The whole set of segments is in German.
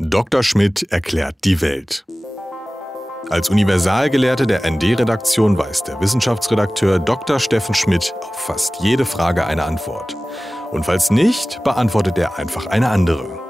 Dr. Schmidt erklärt die Welt. Als Universalgelehrte der ND-Redaktion weiß der Wissenschaftsredakteur Dr. Steffen Schmidt auf fast jede Frage eine Antwort. Und falls nicht, beantwortet er einfach eine andere.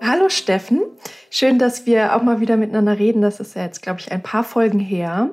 Hallo Steffen, schön, dass wir auch mal wieder miteinander reden. Das ist ja jetzt, glaube ich, ein paar Folgen her.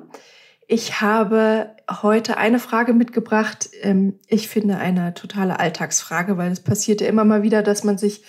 Ich habe heute eine Frage mitgebracht. Ähm, ich finde eine totale Alltagsfrage, weil es passiert ja immer mal wieder, dass man sich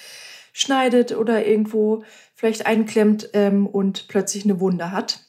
schneidet oder irgendwo vielleicht einklemmt ähm, und plötzlich eine Wunde hat.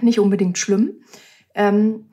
Nicht unbedingt schlimm. Ähm,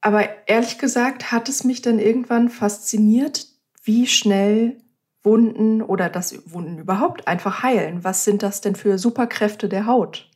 aber ehrlich gesagt hat es mich dann irgendwann fasziniert, wie schnell Wunden oder dass Wunden überhaupt einfach heilen. Was sind das denn für Superkräfte der Haut?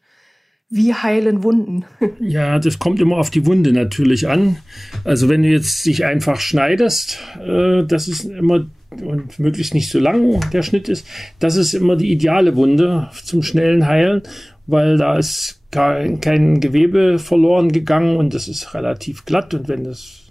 Wie heilen Wunden? Ja, das kommt immer auf die Wunde natürlich an. Also wenn du jetzt dich einfach schneidest, äh, das ist immer und möglichst nicht so lang der Schnitt ist, das ist immer die ideale Wunde zum schnellen Heilen, weil da ist kein, kein Gewebe verloren gegangen und das ist relativ glatt und wenn das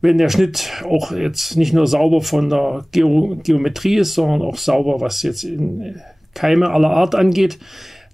wenn der Schnitt auch jetzt nicht nur sauber von der Geo Geometrie ist, sondern auch sauber, was jetzt in Keime aller Art angeht,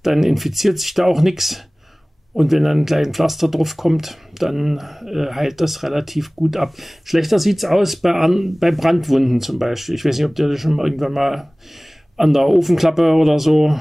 dann infiziert sich da auch nichts. Und wenn dann ein kleines Pflaster drauf kommt, dann äh, heilt das relativ gut ab. Schlechter sieht's aus bei, an, bei Brandwunden zum Beispiel. Ich weiß nicht, ob du das schon mal irgendwann mal an der Ofenklappe oder so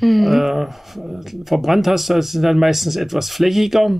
mhm. äh, verbrannt hast. Das sind dann meistens etwas flächiger.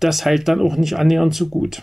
Das heilt dann auch nicht annähernd so gut.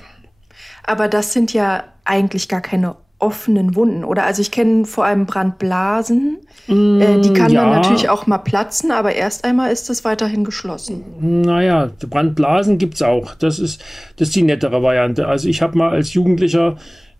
Aber das sind ja eigentlich gar keine offenen Wunden, oder? Also ich kenne vor allem Brandblasen. Mm, äh, die kann ja. dann natürlich auch mal platzen, aber erst einmal ist das weiterhin geschlossen. Naja, Brandblasen gibt es auch. Das ist, das ist die nettere Variante. Also ich habe mal als Jugendlicher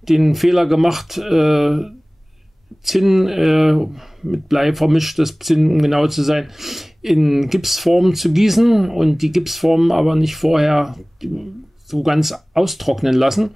den Fehler gemacht, äh, Zinn äh, mit Blei vermischt, das Zinn, um genau zu sein, in Gipsform zu gießen und die Gipsform aber nicht vorher so ganz austrocknen lassen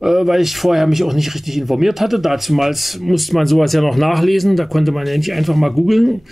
weil ich vorher mich auch nicht richtig informiert hatte. Dazumals musste man sowas ja noch nachlesen, da konnte man ja nicht einfach mal googeln.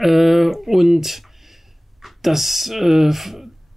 Äh, und das äh,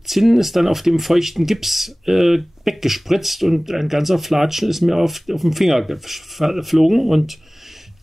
Zinn ist dann auf dem feuchten Gips äh, weggespritzt und ein ganzer Flatschen ist mir auf, auf den Finger geflogen und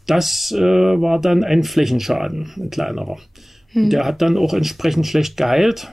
das äh, war dann ein Flächenschaden, ein kleinerer. Hm. Der hat dann auch entsprechend schlecht geheilt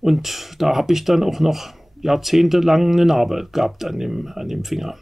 und da habe ich dann auch noch jahrzehntelang eine Narbe gehabt an dem, an dem Finger.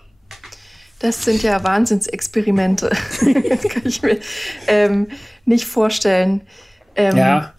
Das sind ja Wahnsinnsexperimente. das kann ich mir ähm, nicht vorstellen. Ähm, ja,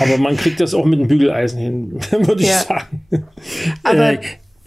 aber man kriegt das auch mit dem Bügeleisen hin, würde ja. ich sagen. Aber äh,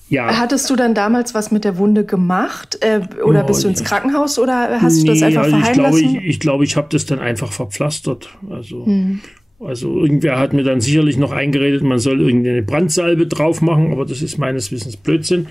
ja. hattest du dann damals was mit der Wunde gemacht? Äh, oder oh, bist du ins Krankenhaus oder hast nee, du das einfach also verheilen ich glaube, lassen? Ich, ich glaube, ich habe das dann einfach verpflastert. Also hm. Also irgendwer hat mir dann sicherlich noch eingeredet, man soll irgendeine Brandsalbe drauf machen, aber das ist meines Wissens Blödsinn.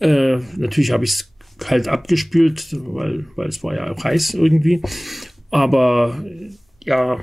Äh, natürlich habe ich es kalt abgespült, weil, weil es war ja auch heiß irgendwie. Aber ja,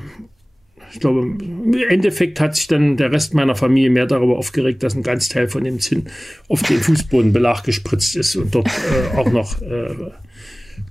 ich glaube, im Endeffekt hat sich dann der Rest meiner Familie mehr darüber aufgeregt, dass ein ganz Teil von dem Zinn auf den Fußbodenbelag gespritzt ist und dort äh, auch noch äh,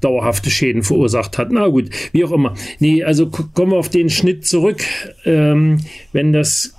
dauerhafte Schäden verursacht hat. Na gut, wie auch immer. Nee, also kommen wir auf den Schnitt zurück. Ähm, wenn das,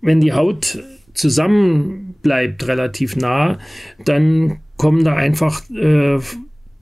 wenn die Haut zusammen bleibt, relativ nah, dann kommen da einfach äh,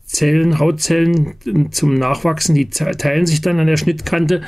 Zellen, Hautzellen zum Nachwachsen, die teilen sich dann an der Schnittkante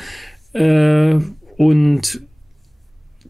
äh, und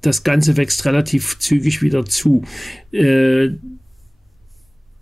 das Ganze wächst relativ zügig wieder zu. Äh,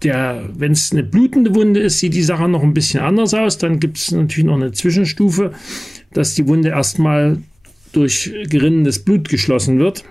der, wenn es eine blutende Wunde ist, sieht die Sache noch ein bisschen anders aus. Dann gibt es natürlich noch eine Zwischenstufe, dass die Wunde erstmal durch gerinnendes Blut geschlossen wird.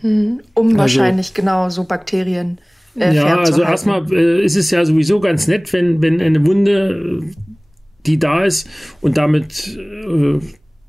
Hm, um also, wahrscheinlich genau so Bakterien. Äh, ja, also erstmal äh, ist es ja sowieso ganz nett, wenn, wenn eine Wunde, äh, die da ist und damit äh,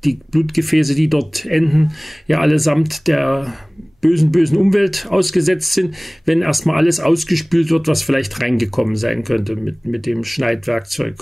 die Blutgefäße, die dort enden, ja allesamt der bösen, bösen Umwelt ausgesetzt sind, wenn erstmal alles ausgespült wird, was vielleicht reingekommen sein könnte mit, mit dem Schneidwerkzeug.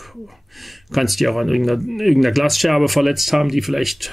Du kannst dich auch an irgendeiner, irgendeiner Glasscherbe verletzt haben, die vielleicht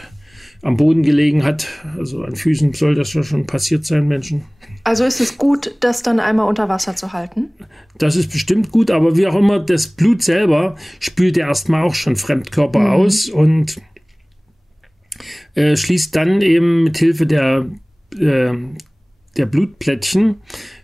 am Boden gelegen hat. Also an Füßen soll das ja schon passiert sein, Menschen. Also ist es gut, das dann einmal unter Wasser zu halten? Das ist bestimmt gut, aber wie auch immer, das Blut selber spült ja erstmal auch schon Fremdkörper mhm. aus und äh, schließt dann eben mit Hilfe der äh, der Blutplättchen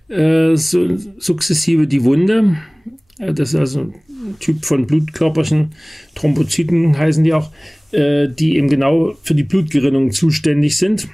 äh, so, sukzessive die Wunde. Äh, das ist also Typ von Blutkörperchen, Thrombozyten heißen die auch, äh, die eben genau für die Blutgerinnung zuständig sind.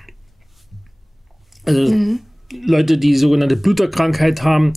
Also mhm. Leute, die sogenannte Bluterkrankheit haben,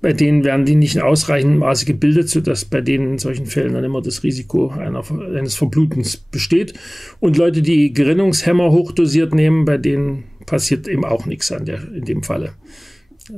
bei denen werden die nicht in ausreichendem Maße gebildet, sodass bei denen in solchen Fällen dann immer das Risiko einer, eines Verblutens besteht. Und Leute, die Gerinnungshemmer hochdosiert nehmen, bei denen passiert eben auch nichts an der, in dem Falle.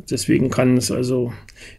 Deswegen kann es also,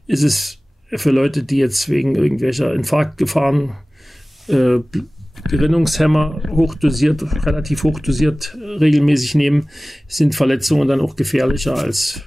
ist es für Leute, die jetzt wegen irgendwelcher Infarktgefahren äh, Gerinnungshemmer hochdosiert, relativ hochdosiert regelmäßig nehmen, sind Verletzungen dann auch gefährlicher als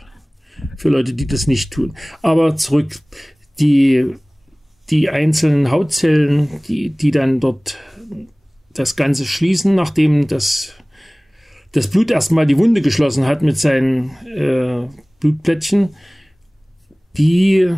für Leute, die das nicht tun. Aber zurück, die, die einzelnen Hautzellen, die, die dann dort das Ganze schließen, nachdem das, das Blut erstmal die Wunde geschlossen hat mit seinen äh, Blutplättchen, die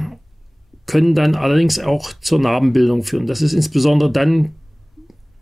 können dann allerdings auch zur Narbenbildung führen. Das ist insbesondere dann,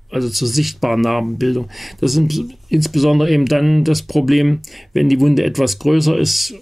also zur sichtbaren Narbenbildung. Das ist insbesondere eben dann das Problem, wenn die Wunde etwas größer ist,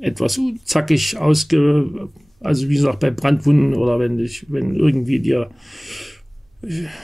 etwas zackig ausge, also wie gesagt, bei Brandwunden oder wenn ich, wenn irgendwie dir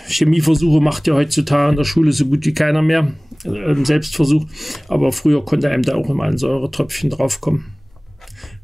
Chemieversuche macht ja heutzutage in der Schule so gut wie keiner mehr, äh, Selbstversuch, aber früher konnte einem da auch immer ein Säuretröpfchen draufkommen.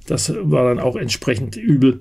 Das war dann auch entsprechend übel.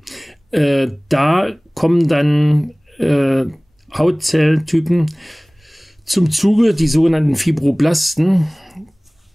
Äh, da kommen dann äh, Hautzelltypen zum Zuge, die sogenannten Fibroblasten,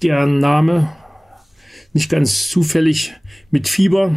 deren Name nicht ganz zufällig mit Fieber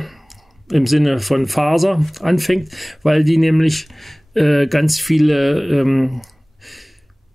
im Sinne von Faser anfängt, weil die nämlich äh, ganz viele ähm,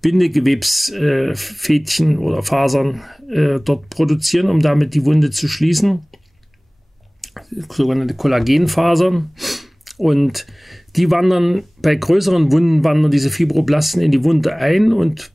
Bindegewebsfädchen äh, oder Fasern äh, dort produzieren, um damit die Wunde zu schließen sogenannte Kollagenfasern. Und die wandern bei größeren Wunden wandern diese Fibroblasten in die Wunde ein und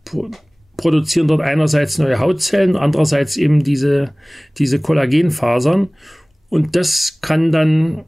produzieren dort einerseits neue Hautzellen, andererseits eben diese, diese Kollagenfasern. Und das kann dann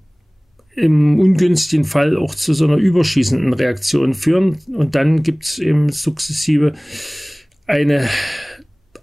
im ungünstigen Fall auch zu so einer überschießenden Reaktion führen. Und dann gibt es eben sukzessive eine,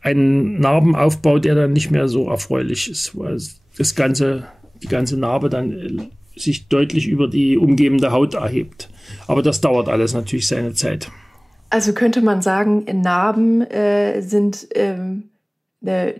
einen Narbenaufbau, der dann nicht mehr so erfreulich ist, weil das Ganze die ganze Narbe dann äh, sich deutlich über die umgebende Haut erhebt. Aber das dauert alles natürlich seine Zeit. Also könnte man sagen, Narben äh, sind ähm, eine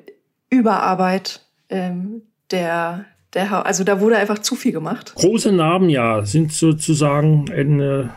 Überarbeit ähm, der, der. Also da wurde einfach zu viel gemacht. Große Narben, ja, sind sozusagen eine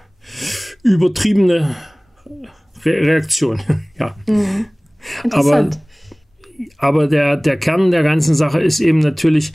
übertriebene Re Reaktion. ja. Mhm. Interessant. Aber, aber der, der Kern der ganzen Sache ist eben natürlich,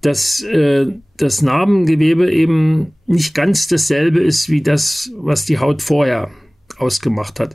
dass äh, das Narbengewebe eben nicht ganz dasselbe ist wie das, was die Haut vorher ausgemacht hat,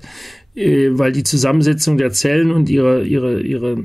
äh, weil die Zusammensetzung der Zellen und ihre, ihre, ihre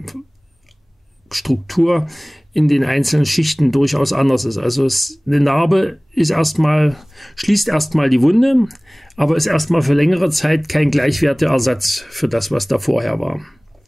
Struktur in den einzelnen Schichten durchaus anders ist. Also es, eine Narbe ist erstmal, schließt erstmal die Wunde, aber ist erstmal für längere Zeit kein gleichwertiger Ersatz für das, was da vorher war.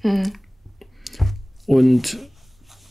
Mhm. Und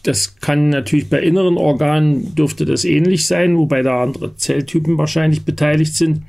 das kann natürlich bei inneren Organen dürfte das ähnlich sein, wobei da andere Zelltypen wahrscheinlich beteiligt sind.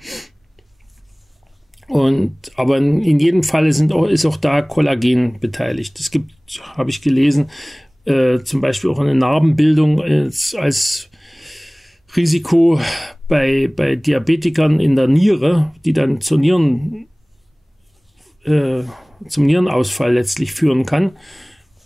Und, aber in, jedem Fall sind auch, ist auch da Kollagen beteiligt. Es gibt, habe ich gelesen, äh, zum Beispiel auch eine Narbenbildung als, als Risiko bei, bei Diabetikern in der Niere, die dann zur Nieren, äh, zum Nierenausfall letztlich führen kann.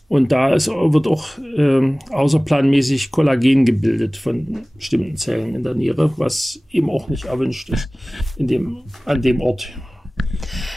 Und da ist, wird auch äh, außerplanmäßig Kollagen gebildet von bestimmten Zellen in der Niere, was eben auch nicht erwünscht ist in dem, an dem Ort.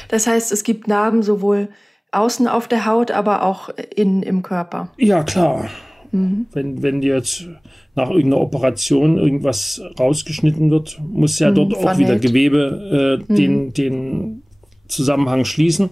Das heißt, es gibt Narben sowohl außen auf der Haut, aber auch innen im Körper. Ja, klar. Mhm. Wenn, wenn jetzt nach irgendeiner Operation irgendwas rausgeschnitten wird, muss ja mhm, dort auch wieder Gewebe äh, mhm. den, den Zusammenhang schließen.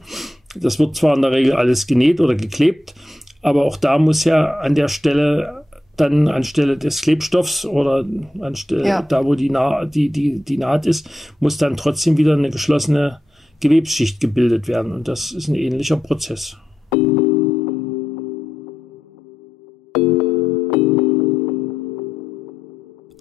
Das wird zwar in der Regel alles genäht oder geklebt, aber auch da muss ja an der Stelle dann anstelle des Klebstoffs oder anstelle ja. da, wo die, Na die, die, die Naht ist, muss dann trotzdem wieder eine geschlossene Gewebsschicht gebildet werden. Und das ist ein ähnlicher Prozess.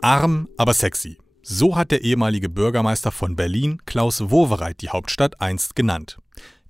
Arm, aber sexy. So hat der ehemalige Bürgermeister von Berlin, Klaus Wowereit, die Hauptstadt einst genannt.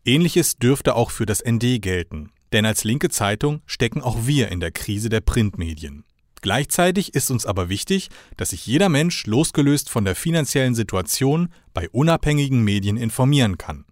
Ähnliches dürfte auch für das ND gelten. Denn als linke Zeitung stecken auch wir in der Krise der Printmedien. Gleichzeitig ist uns aber wichtig, dass sich jeder Mensch losgelöst von der finanziellen Situation bei unabhängigen Medien informieren kann.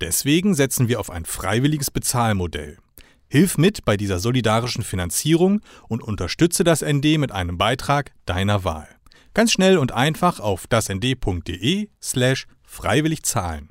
Deswegen setzen wir auf ein freiwilliges Bezahlmodell. Hilf mit bei dieser solidarischen Finanzierung und unterstütze das ND mit einem Beitrag deiner Wahl. Ganz schnell und einfach auf dasnd.de slash freiwillig zahlen.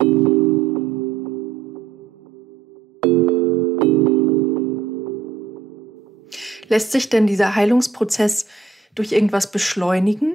Lässt sich denn dieser Heilungsprozess durch irgendwas beschleunigen?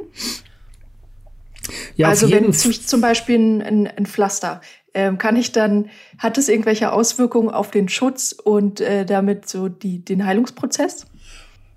Ja, also wenn ich zum Beispiel ein, ein Pflaster, ähm, kann ich dann, hat es irgendwelche Auswirkungen auf den Schutz und äh, damit so die, den Heilungsprozess?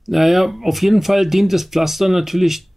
Naja, auf jeden Fall dient das Pflaster natürlich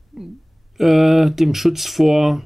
äh, dem Schutz vor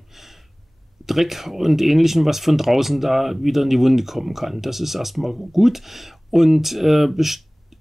Dreck und ähnlichem, was von draußen da wieder in die Wunde kommen kann. Das ist erstmal gut. Und äh,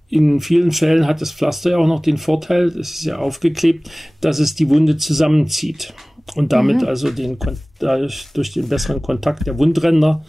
in vielen Fällen hat das Pflaster ja auch noch den Vorteil, es ist ja aufgeklebt, dass es die Wunde zusammenzieht und damit mhm. also den, durch den besseren Kontakt der Wundränder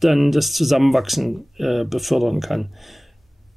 dann das Zusammenwachsen äh, befördern kann.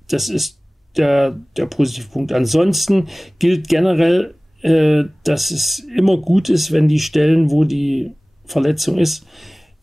Das ist der, der positive Punkt. Ansonsten gilt generell, äh, dass es immer gut ist, wenn die Stellen, wo die Verletzung ist,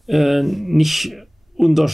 äh, nicht unter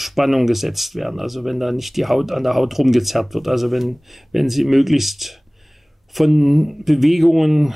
Spannung gesetzt werden. Also wenn da nicht die Haut an der Haut rumgezerrt wird. Also wenn, wenn sie möglichst von Bewegungen,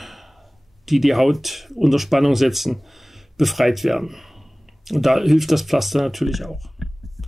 die die Haut unter Spannung setzen, befreit werden. Und da hilft das Pflaster natürlich auch,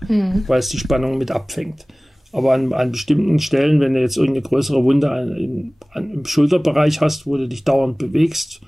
mhm. weil es die Spannung mit abfängt. Aber an, an bestimmten Stellen, wenn du jetzt irgendeine größere Wunde an, in, an, im Schulterbereich hast, wo du dich dauernd bewegst,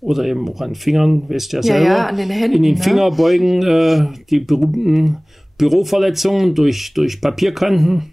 oder eben auch an Fingern, weißt du ja, ja selber, ja, an den Händen, in den ne? Fingerbeugen, äh, die berühmten Büroverletzungen durch, durch Papierkanten.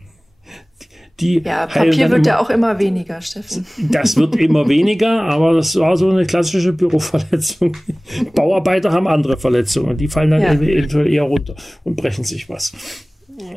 Die ja, Papier wird ja auch immer weniger, Steffen. Das wird immer weniger, aber das war so eine klassische Büroverletzung. Bauarbeiter haben andere Verletzungen, die fallen dann ja. eventuell eher runter und brechen sich was.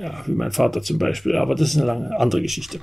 Ja, wie mein Vater zum Beispiel, aber das ist eine lange andere Geschichte.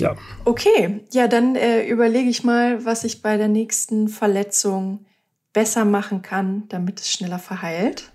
Ja. Okay, ja, dann äh, überlege ich mal, was ich bei der nächsten Verletzung besser machen kann, damit es schneller verheilt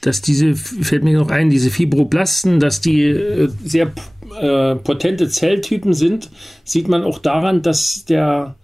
dass diese, fällt mir noch ein, diese Fibroblasten, dass die äh, sehr äh, potente Zelltypen sind, sieht man auch daran, dass der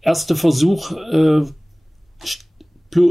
erste Versuch äh,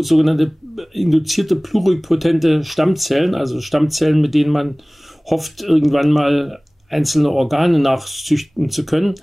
sogenannte induzierte pluripotente Stammzellen, also Stammzellen, mit denen man hofft, irgendwann mal einzelne Organe nachzüchten zu können,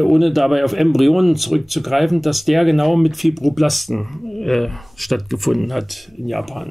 ohne dabei auf Embryonen zurückzugreifen, dass der genau mit Fibroblasten äh, stattgefunden hat in Japan.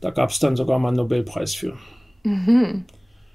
Da gab es dann sogar mal einen Nobelpreis für. Mhm.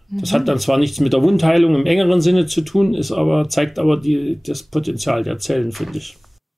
Mhm. Das hat dann zwar nichts mit der Wundheilung im engeren Sinne zu tun, ist aber, zeigt aber die, das Potenzial der Zellen, finde ich.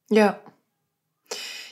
Ja.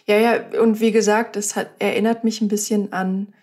Ja, ja, und wie gesagt, es hat, erinnert mich ein bisschen an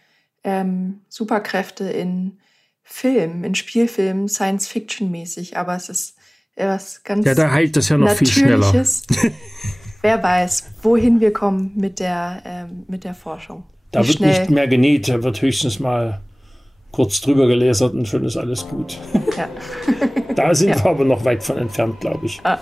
ähm, Superkräfte in Filmen, in Spielfilmen, Science-Fiction-mäßig, aber es ist etwas ganz. Ja, da heilt das ja noch viel schneller. Wer weiß, wohin wir kommen mit der, ähm, mit der Forschung. Da wird schnell. nicht mehr genäht, da wird höchstens mal kurz drüber gelasert und schon ist alles gut. Ja. da sind ja. wir aber noch weit von entfernt, glaube ich. Ah.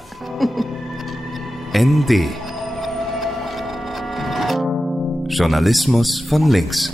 ND Journalismus von links.